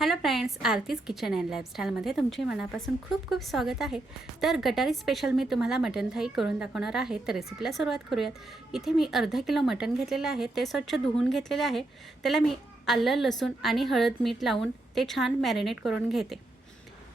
Hello friends Aarti's kitchen and लाईफस्टाईलमध्ये तुमचे मनापासून खूप खूप स्वागत आहे. तर गटारी स्पेशल मी तुम्हाला मटन थाई करून दाखवणार आहे. तर रेसिपीला सुरुवात करूयात. इथे मी अर्धा किलो मटन घेतलेलं आहे. ते स्वच्छ धुवून घेतलेले आहे. त्याला मी आलं लसूण आणि हळद मीठ लावून ते छान मॅरिनेट करून घेते.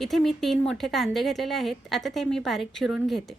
इथे मी तीन मोठे कांदे घेतलेले आहेत. आता ते मी बारीक चिरून घेते.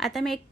आता मी एक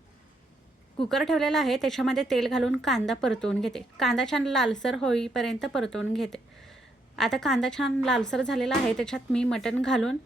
कुकर ठेवलेला आहे त्याच्यामध्ये तेल घालून कांदा परतवून घेते. कांदा छान लालसर होईपर्यंत परतवून घेते. आता कांदा छान लालसर झालेला आहे त्याच्यात मी मटण घालून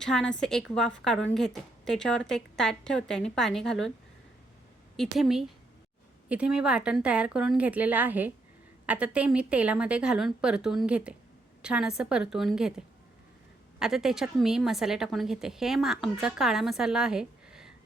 छान असे एक वाफ काढून घेते. त्याच्यावर ते एक ताट ठेवते आणि पाणी घालून इथे मी इथे मी वाटण तयार करून घेतलेलं आहे. आता ते मी तेलामध्ये घालून परतवून घेते. छान असं परतवून घेते. आता त्याच्यात मी मसाले टाकून घेते. हे मा आमचा काळा मसाला आहे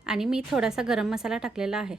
आणि मी थोडासा गरम मसाला टाकलेला आहे.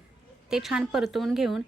ते छान परतवून घेऊन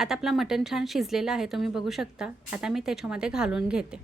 आता आपला मटण छान शिजलेलं आहे तुम्ही बघू शकता. आता मी त्याच्यामध्ये घालून घेते.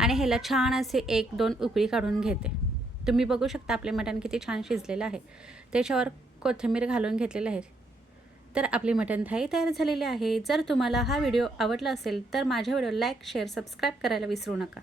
आणि ह्याला छान असे एक दोन उकळी काढून घेते. तुम्ही बघू शकता आपले मटण किती छान शिजलेलं आहे. त्याच्यावर कोथिंबीर घालून घेतलेलं आहे. तर आपली मटण थाई तयार झालेली आहे. जर तुम्हाला हा व्हिडिओ आवडला असेल तर माझ्या व्हिडिओ लाईक शेअर सबस्क्राईब करायला विसरू नका.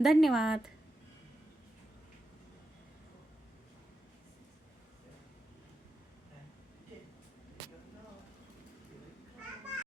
धन्यवाद.